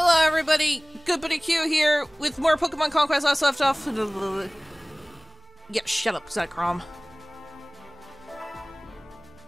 Hello, everybody. Good Buddy Q here with more Pokemon Conquest last left off. Yeah, shut up, Zekrom.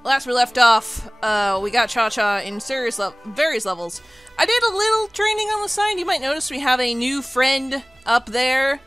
Last we left off, uh, we got Cha-Cha in serious le various levels. I did a little training on the side. You might notice we have a new friend up there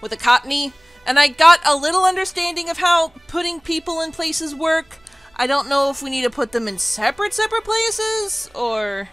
with a Cottonee. And I got a little understanding of how putting people in places work. I don't know if we need to put them in separate, separate places, or...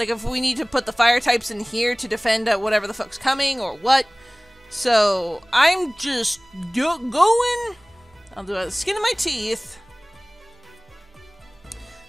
Like, if we need to put the fire types in here to defend at whatever the fuck's coming, or what. So, I'm just going... I'll do a skin of my teeth.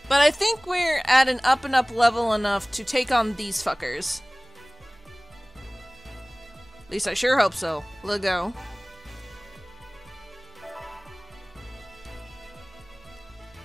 But I think we're at an up and up level enough to take on these fuckers. At least I sure hope so. Let go.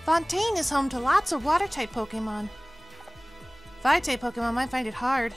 Fontaine is home to lots of water-type Pokemon. Fire-type Pokemon might find it hard.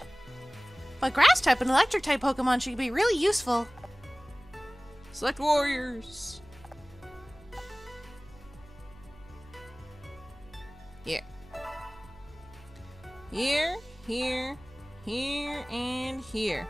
But Grass-type and Electric-type Pokemon should be really useful. Select warriors. Here. Here, here, here, and here.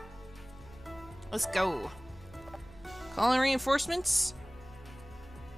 Let's go. Calling reinforcements?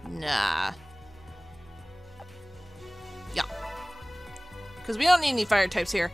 Nah. Yeah. Because we don't need any fire types here.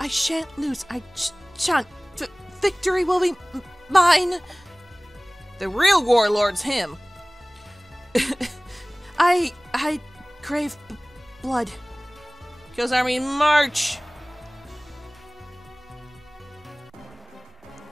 I shan't lose. I sh shan't. V victory will be mine. The real warlord's him. I I crave blood. Kills Army March.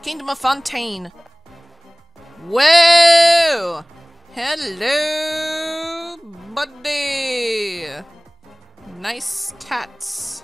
Kingdom of Fontaine. Whoa! Hello, buddy. Nice cats.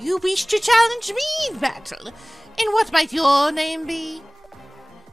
You wish to challenge me in battle? And what might your name be?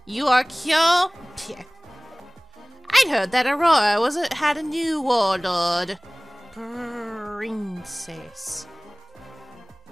You are Kyo? I'd heard that Aurora was a, had a new warlord. Princess.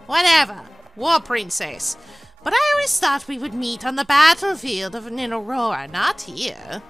Whatever. War princess. But I always thought we would meet on the battlefield of an Aurora, not here.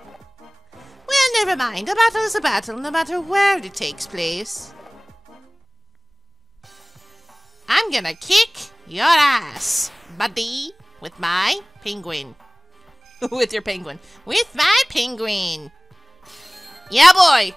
Well, never mind. A battle is a battle, no matter where it takes place. I'm gonna kick your ass, buddy, with my penguin. with your penguin. With my penguin. Yeah, boy.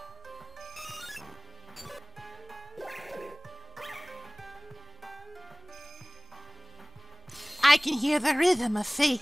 I can hear the rhythm of fate.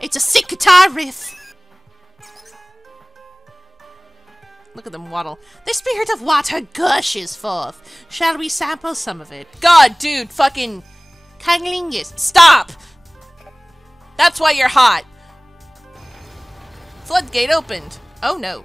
It's a sick guitar riff. Look at them waddle. The spirit of water gushes forth. Shall we sample some of it? God, dude, fucking... Cunnilingus. Stop! That's why you're hot. Floodgate opened. Oh no.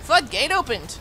Floodgate opened.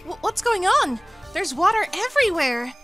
W what's going on? There's water everywhere.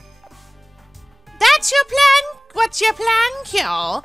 That's your plan? What's your plan, Kyo?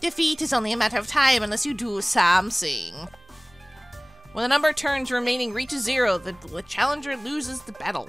Defeat is only a matter of time unless you do something. When the number of turns remaining reaches zero, the, the challenger loses the battle.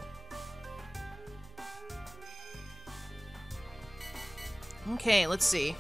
Okay, let's see.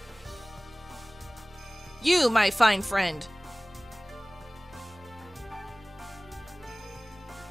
You, my fine friend.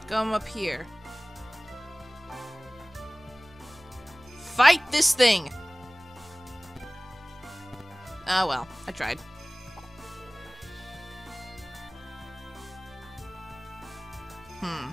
Come up here. Fight this thing! Oh well, I tried. Hmm.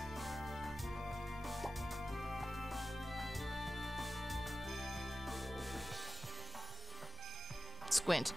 Squint.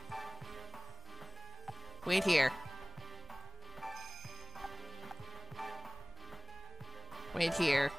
Wait here. Wait here.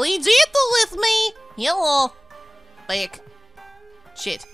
Bleeds Ethel with me! Hello. Like. Shit.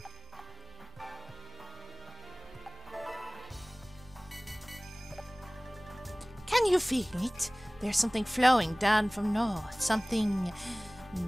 Can you feel it? There's something flowing down from north. Something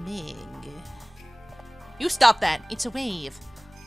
big. You stop that. It's a wave.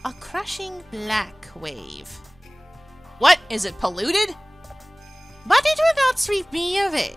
A crushing black wave. What? Is it polluted? But it will not sweep me away.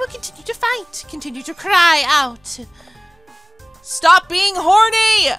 Will continue to fight. Continue to cry out. Stop being horny!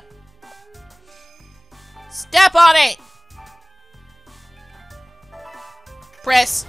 Step on it! Press.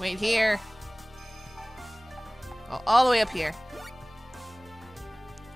Wait here. Oh, all the way up here.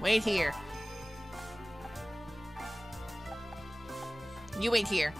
Wait here. You wait here.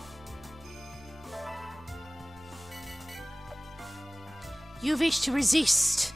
You wish to resist.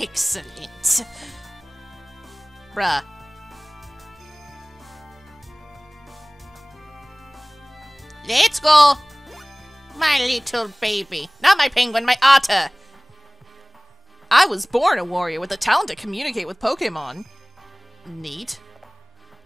Excellent. Bruh. Let's go. My little baby. Not my penguin, my otter. I was born a warrior with the talent to communicate with Pokemon. Neat.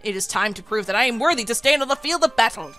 It is time to prove that I am worthy to stand on the field of battle.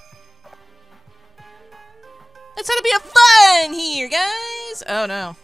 It's gonna be a fun here, guys! Oh no.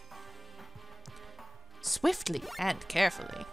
Swiftly and carefully.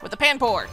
With the Panpour.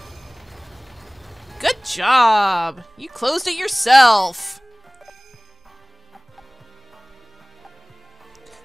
Good job! You closed it yourself!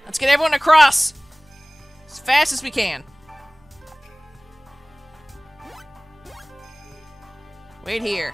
Let's get everyone across! As fast as we can. Wait here.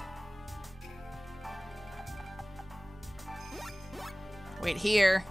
Wait here.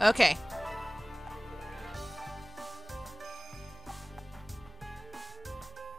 Okay.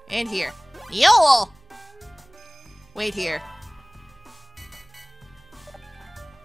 And here. Yo! Wait here.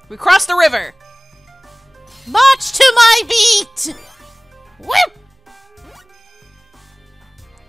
We cross the river! March to my beat! Whoop!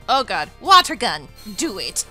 Oh god. Water gun. Do it.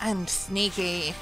I'm sneaky.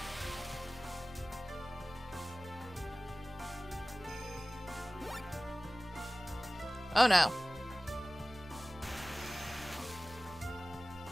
Oh no.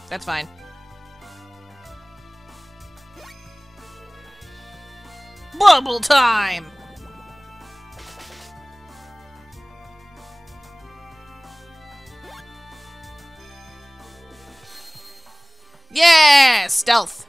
That's fine. Bubble time! Yeah! Stealth!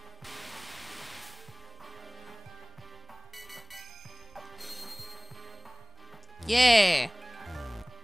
Yeah!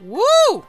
Woo!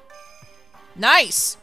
Nice!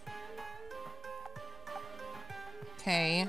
Okay.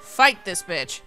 Fight this bitch.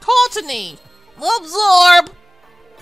Cottonee! Absorb!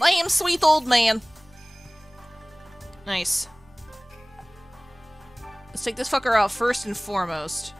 I am sweet old man. Nice. Let's take this fucker out first and foremost.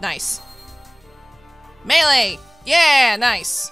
Nice. Melee! Yeah, nice.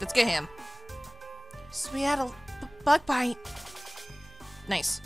Let's get him. So we had a b- bug bite. Nice.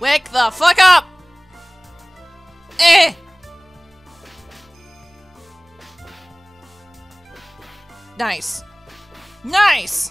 Wake the fuck up! Eh! Nice. Nice!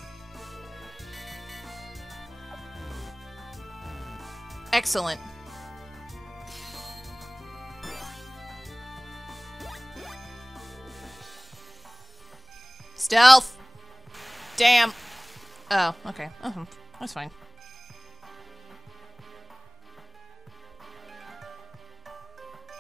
Excellent. Stealth! Damn. Oh, okay. Uh-huh. That's fine.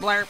Blurp.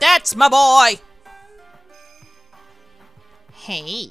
That's my boy! Hey.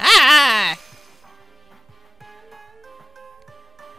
Ah!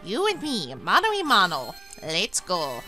You and me, mano y mano. Let's go.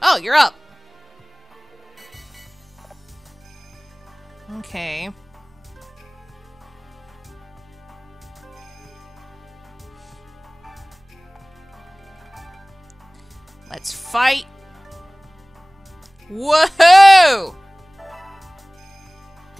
Oh, you're up. Okay. Let's fight. Whoa!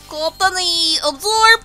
Cottonee, absorb!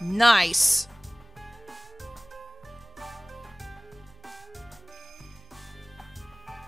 Nice.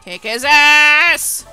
Kick his ass!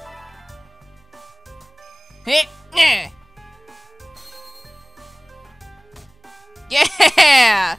Yeah!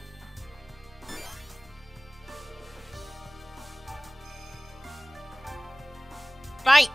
Fight!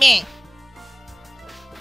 Meh.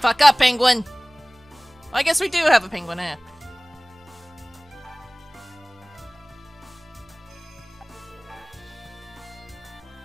Fuck up, penguin! Well, I guess we do have a penguin, eh?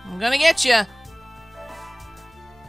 I'm gonna get you.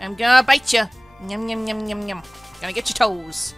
I'm gonna bite you. Yum yum yum yum yum. Gonna get your toes.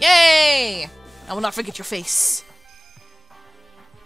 Yay! I will not forget your face.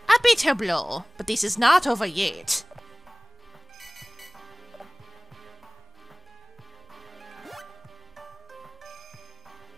A bitter blow, but this is not over yet.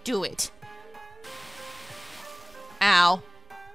Do it. Ow.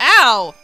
Ow!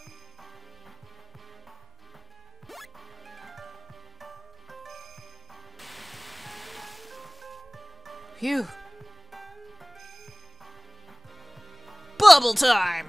Phew. Bubble time!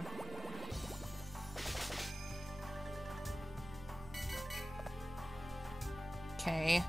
Okay.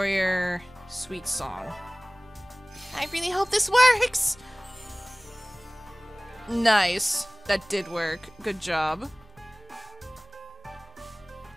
Warrior Sweet Song. I really hope this works. Nice. That did work. Good job.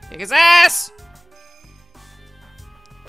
Kick his ass!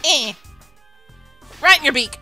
Eh. Right in your beak!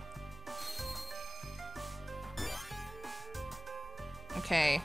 Okay.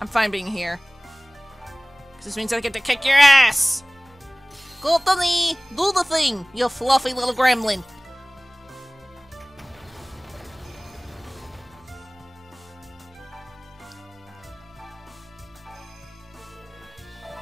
I'm fine being here. Because this means I get to kick your ass! Go me! Do the thing, you fluffy little gremlin!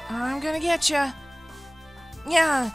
I'm gonna get ya. Yeah.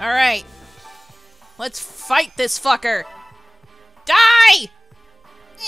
All right. Let's fight this fucker. Die!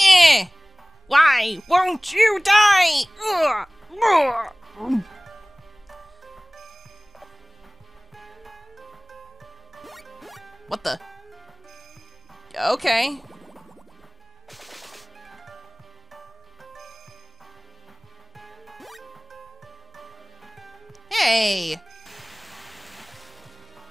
Yeah. Why won't you die? Ugh. Ugh. What the? Okay. Hey!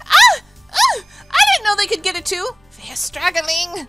Ah! Ah! I didn't know they could get it too! They're struggling!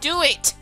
Do it!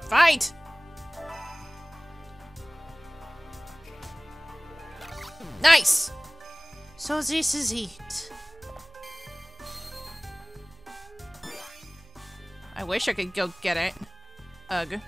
Fight! Nice! So this is it. I wish I could go get it. Ugh.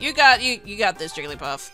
You got you you got this, Jigglypuff.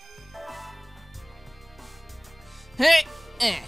Hey, eh.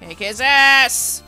Kick his ass!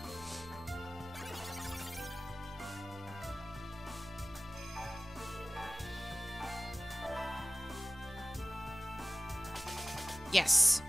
Yes.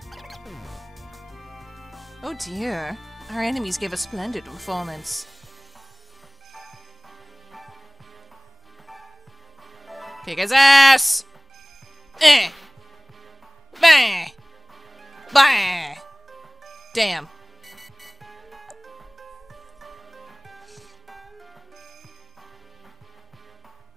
Oh dear. Our enemies gave a splendid performance. Kick his ass! Eh! Bah! Bah! Damn.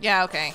Yeah, okay.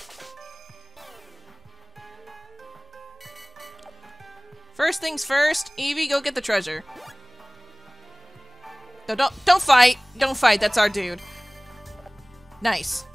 First things first, Eevee, go get the treasure. No, don't don't fight. Don't fight. That's our dude. Nice.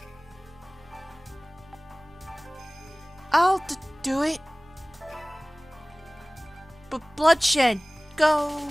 I'll d- do it. But bloodshed, go.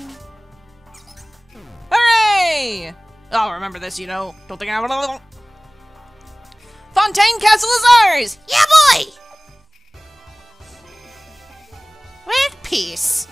Hooray! I'll remember this, you know. Don't think I have a little Fontaine Castle is ours! Yeah, boy. Peace.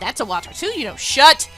That's a water too, you know. Shut!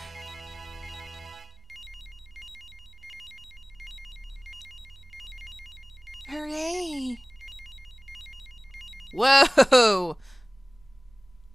Hooray. Whoa!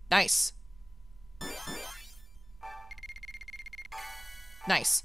Nice. Nice.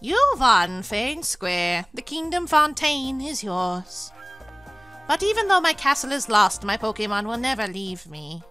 You've won fair and square. The Kingdom Fontaine is yours. But even though my castle is lost, my Pokemon will never leave me.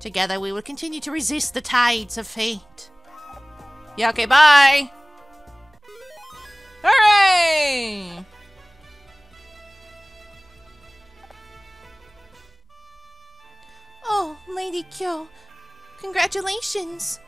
Together we will continue to resist the tides of fate. Yeah, okay, bye! Hooray! Oh, Lady Kyo, congratulations!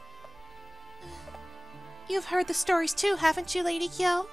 You've heard the stories too, haven't you, Lady Kyo?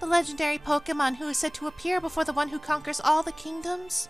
The legendary Pokemon who is said to appear before the one who conquers all the kingdoms?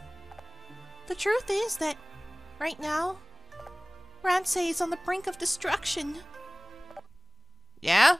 The truth is that, right now, Ransei is on the brink of destruction. Yeah?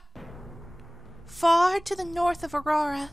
Far to the north of Aurora,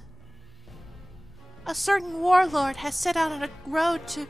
a certain warlord has set out on a road to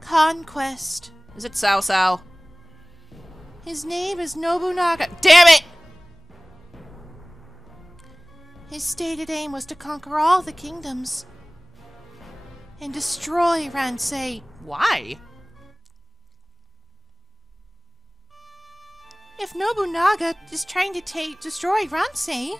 conquest. Is it Sao Sao? His name is Nobunaga. Damn it! His stated aim was to conquer all the kingdoms and destroy Ransei. Why? If Nobunaga is trying to ta- destroy Ransei,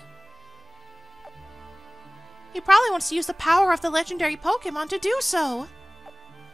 he probably wants to use the power of the legendary Pokemon to do so.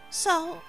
So,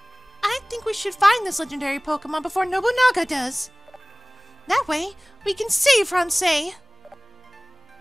I think we should find this legendary Pokemon before Nobunaga does. That way, we can save Ransei.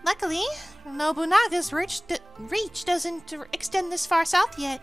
Luckily, Nobunaga's reach, reach doesn't extend this far south yet.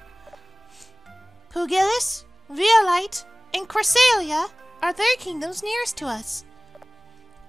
Pugilis, Violight, and Chrysalia are their kingdoms nearest to us.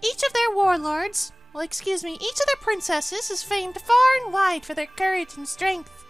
Each of their warlords, well, excuse me, each of their princesses is famed far and wide for their courage and strength.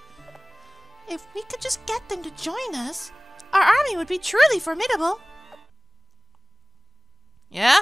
If we could just get them to join us, our army would be truly formidable. Yeah?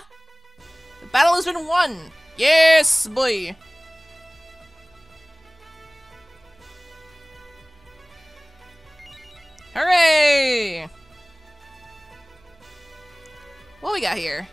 The battle has been won! Yes, boy! Hooray! What we got here?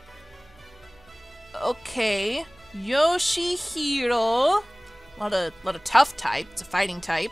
Okay, Yoshihiro. A lot of, lot of tough type. It's a fighting type.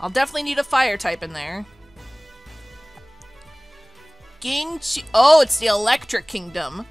I'll definitely need a fire type in there. Ginchi. Oh, it's the Electric Kingdom.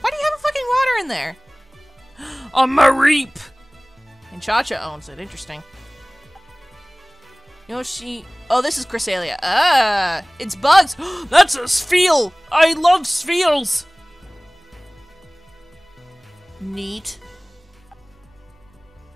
Why do you have a fucking water in there? A Mareep! And Cha-Cha owns it. Interesting. Yoshi. Oh, this is Chrysalia. Ah, it's bugs. That's a Spheal. I love Spheals. Neat.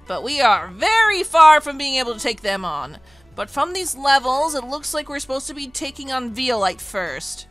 But we are very far from being able to take them on. But from these levels, it looks like we're supposed to be taking on Violight first.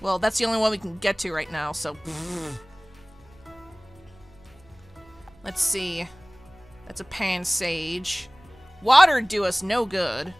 Well, that's the only one we can get to right now, so... Let's see. That's a Pansage. Water do us no good.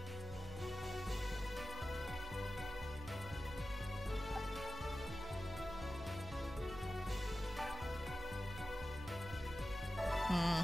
Hmm.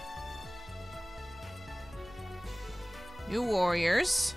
New warriors.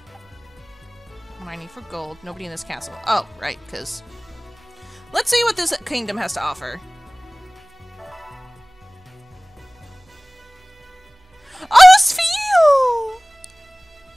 Mining for gold. Nobody in this castle. Oh, right, because... Let's see what this kingdom has to offer. Oh, Spheal!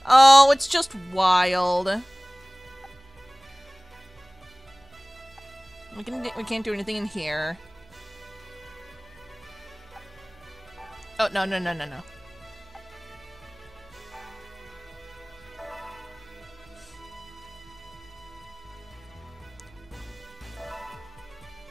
Oh, it's just wild. We can we can't do anything in here. Oh no no no no no.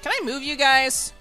Can I move you guys?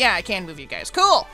Yeah, I can move you guys. Cool!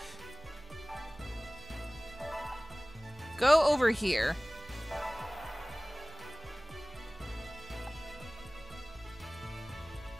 Go over here.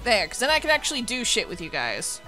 There, because then I can actually do shit with you guys.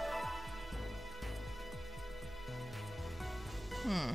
Hmm.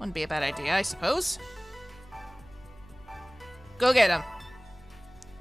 Wouldn't be a bad idea, I suppose. Go get him.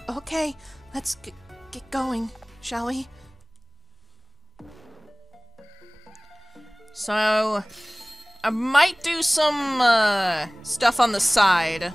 Okay, let's get going, shall we? So, I might do some uh, stuff on the side.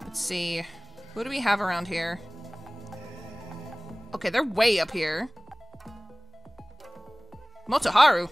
Let's see. Who do we have around here? Okay, they're way up here. Motoharu.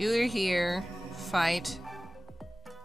You're here. Fight.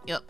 Yep.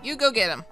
You go get him.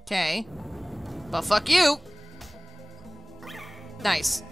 Okay. But fuck you! Nice.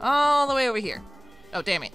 All the way over here. Oh, damn it.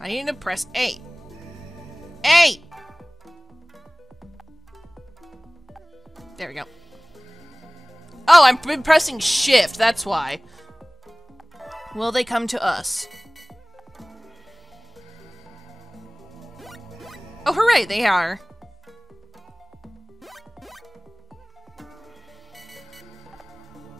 I need to press A. A! There we go. Oh, I've been pressing shift, that's why. Will they come to us? Oh, hooray, they are.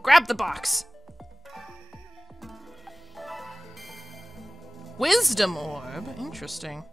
Grab the box. Wisdom orb. Interesting.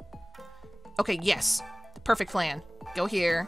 Okay, yes. Perfect plan. Go here.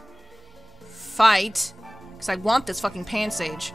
Fight. Because I want this fucking Pansage.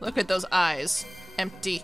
Look at those eyes. Empty.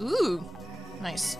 Ooh. Nice.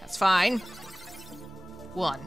That's fine. One.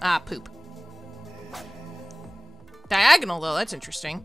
Ah, poop. Diagonal, though. That's interesting.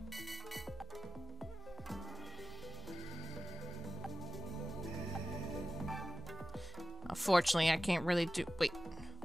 Unfortunately, I can't really do- wait.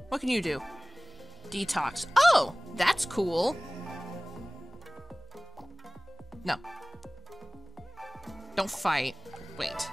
What can you do? Detox. Oh! That's cool. No. Don't fight. Wait.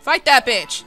Fight that bitch!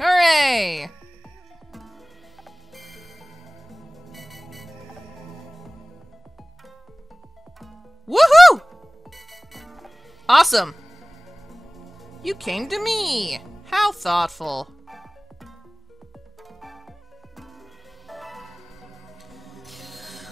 Hooray! Awesome! You came to me! How thoughtful.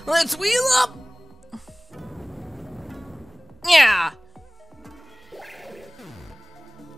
Let's wheel up! Yeah!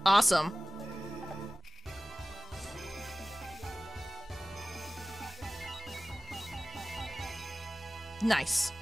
Awesome. Nice.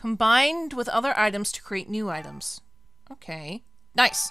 Combined with other items to create new items. Okay. Nice.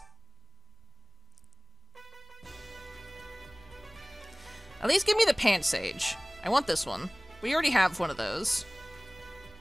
At least give me the Pansage. I want this one. We already have one of those.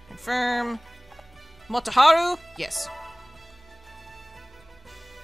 Confirm. Motoharu? Yes.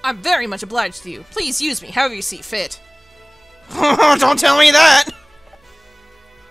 I'm very much obliged to you. Please use me however you see fit. Don't tell me that!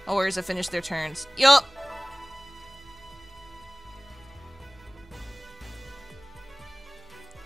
Oh, where's it finish their turns? Yup.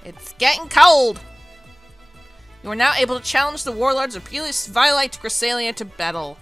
It's getting cold! You are now able to challenge the warlords of Peleus, Violight, Chrysalia to battle.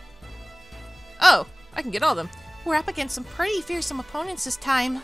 Oh, I can get all of them. We're up against some pretty fearsome opponents this time.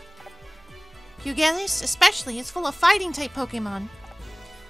Pugilis, especially, is full of fighting type Pokemon.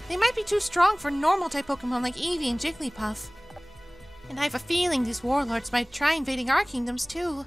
They might be too strong for normal type Pokemon like Eevee and Jigglypuff. And I have a feeling these warlords might try invading our kingdoms too.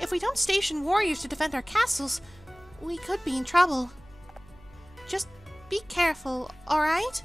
If we don't station warriors to defend our castles, we could be in trouble. Just be careful, alright?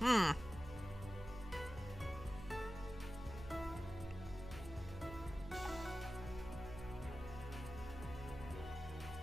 Hmm.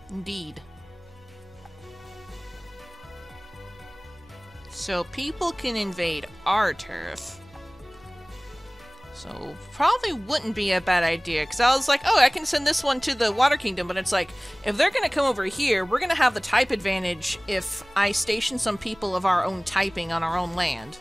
Indeed. So people can invade our turf. So probably wouldn't be a bad idea because I was like, oh, I can send this one to the Water Kingdom, but it's like if they're gonna come over here, we're gonna have the type advantage if I station some people of our own typing on our own land,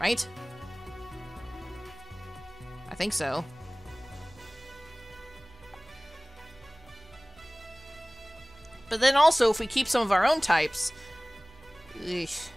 right? I think so. but then also if we keep some of our own types. Eesh.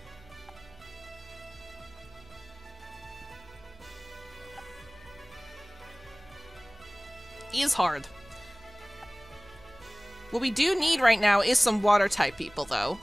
Is hard. What we do need right now is some water type people, though.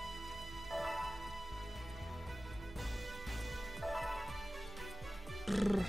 We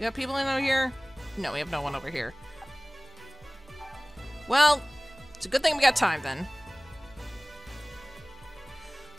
got people in over here? No, we have no one over here. Well, it's a good thing we got time then.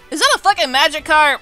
Is that a fucking magic Magikarp?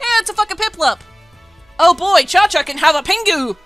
Yeah, it's a fucking Piplup. Oh boy, Cha-Cha can have a Pingu!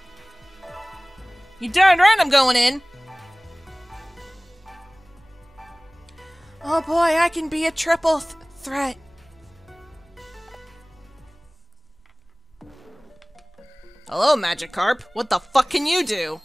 You darn right I'm going in. Oh boy, I can be a triple th threat. Hello, Magikarp. What the fuck can you do?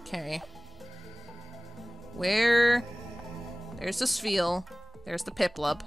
Okay. Where... There's the Spheal. There's the Piplup.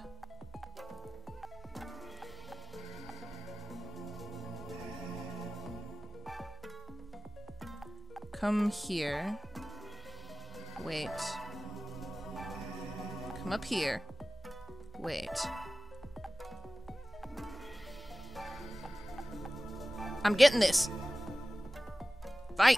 Come here. Wait. Come up here. Wait. I'm getting this. Fight!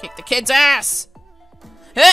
Kick the kid's ass! Eh,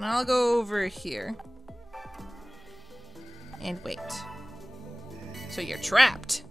I'll go over here. And wait. So you're trapped.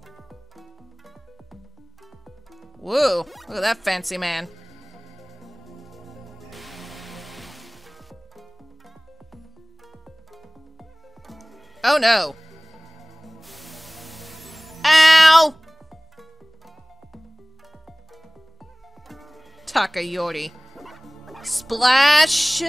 Whoa, look at that fancy man. Oh no. Ow! Takayori. Splash!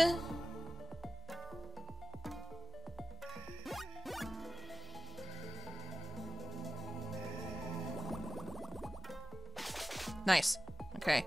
Nice. Okay.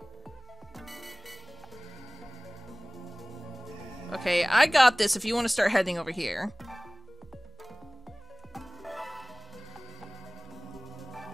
Okay, I got this if you want to start heading over here.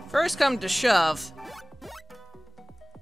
First come to shove.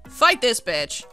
Fight this bitch.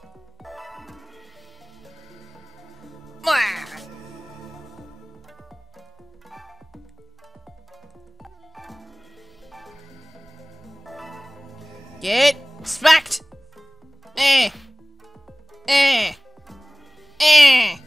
Get smacked! Eh. Eh. Eh.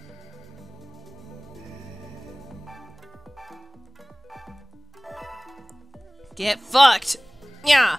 Get fucked. Yeah.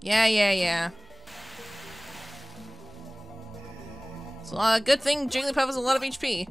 Yeah, yeah, yeah. It's a good thing Jigglypuff has a lot of HP.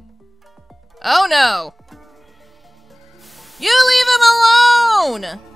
Oh no! You leave him alone!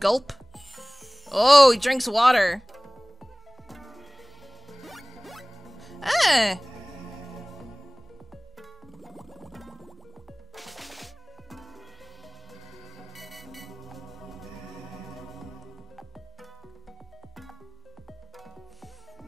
Gulp. Oh, he drinks water. Ah.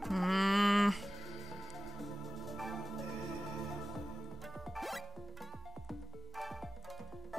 Hmm.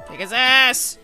Kick his ass!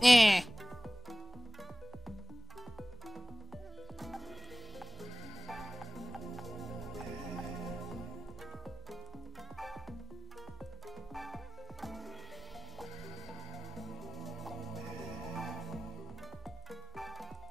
Eh.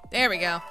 There we go.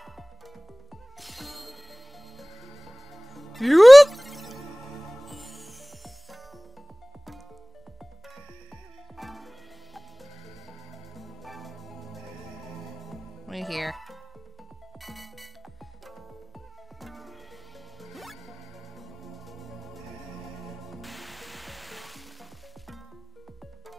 Yoop!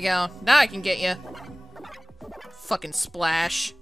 Go. Now I can get you. Fucking splash.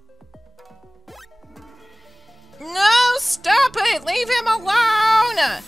No, stop it! Leave him alone!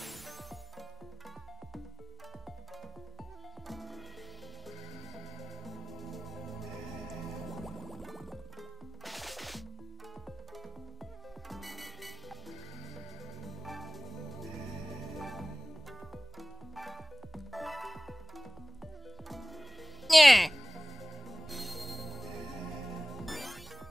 Yeah.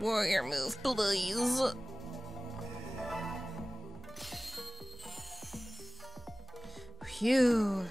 Warrior move, please. Phew.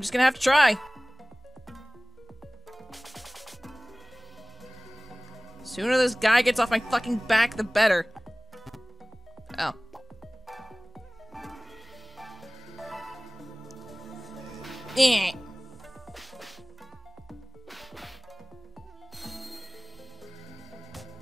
I'm just gonna have to try. Sooner this guy gets off my fucking back, the better. Oh. Eh.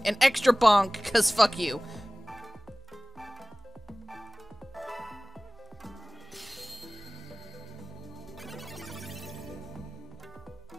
An extra bonk, cause fuck you.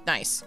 Nice.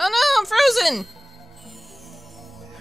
Oh no, I'm frozen!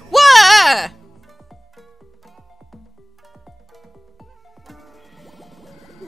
What?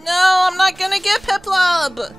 No, I'm not gonna get Piplup!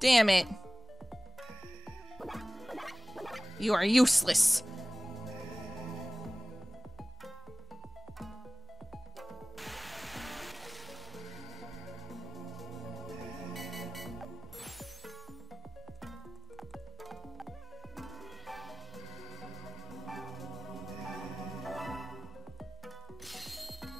Damn it. You are useless.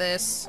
This.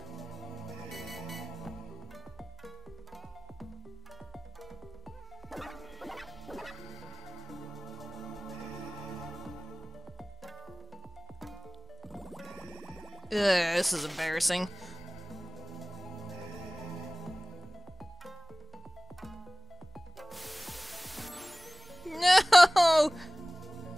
Ugh, this is embarrassing.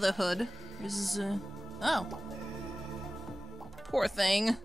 Brotherhood is, uh, oh. Poor thing.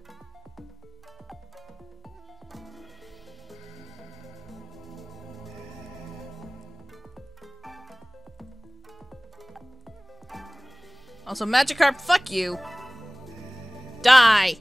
Also, Magikarp, fuck you. Die.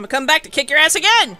I'm gonna come back to kick your ass again!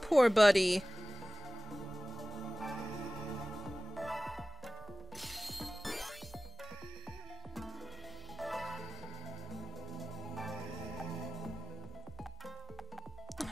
Poor buddy.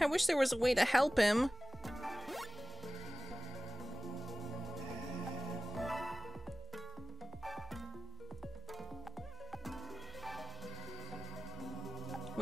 I wish there was a way to help him.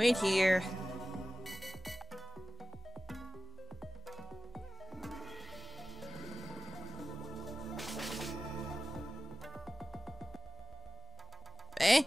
Wait here. Eh?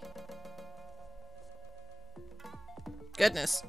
Goodness.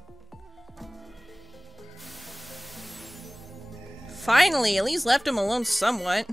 Finally, at least left him alone somewhat.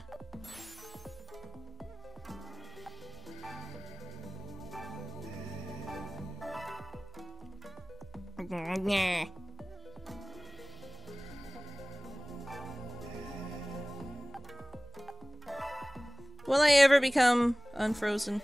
Will I ever become unfrozen?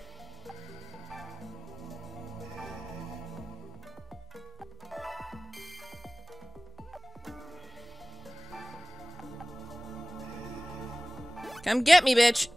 Come get me, bitch!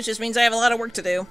This just means I have a lot of work to do.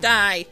Die.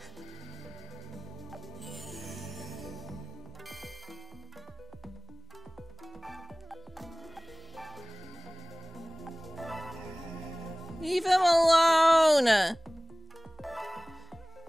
Leave him alone.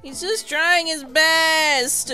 He's just trying his best.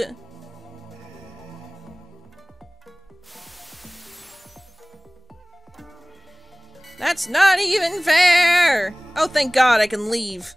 That's not even fair. Oh, thank God I can leave.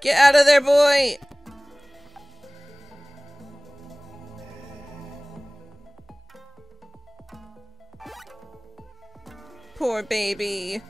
Get out of there, boy! Poor baby.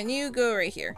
And you go right here.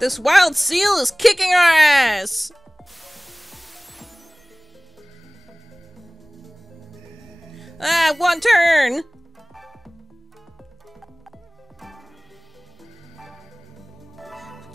This wild seal is kicking our ass! Ah, one turn!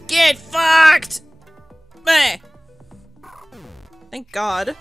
Get fucked! Meh. Thank God.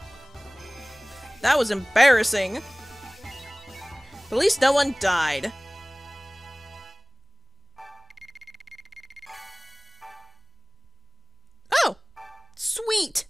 That was embarrassing. But at least no one died. Oh! Sweet!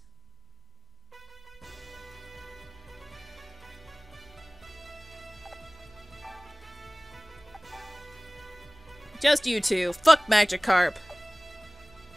Just you two. Fuck Magikarp.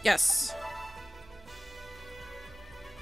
Yes.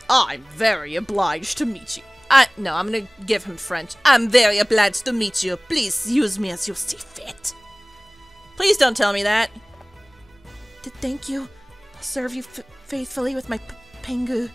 I'm very obliged to meet you. I- no, I'm gonna give him French. I'm very obliged to meet you. Please use me as you see fit. Please don't tell me that. thank you. I'll serve you faithfully with my Pingu.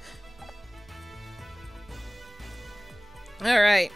Alright.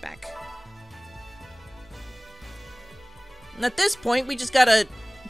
Back. And at this point, we just gotta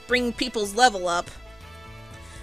bring people's level up.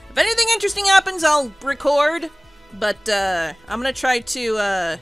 If anything interesting happens, I'll record, but uh, I'm gonna try to uh,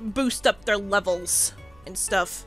boost up their levels and stuff.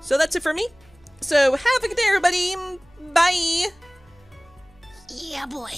So that's it for me. So have a good day, everybody. Bye. Yeah, boy.